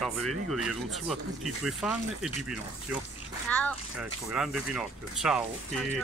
Ciao Federico, ti chiedo un saluto a tutti i tuoi fan e di Pinocchio. Ciao. Ecco, grande Pinocchio, ciao e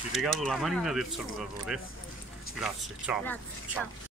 ti regalo la manina del salutatore. Grazie, ciao. Grazie, ciao.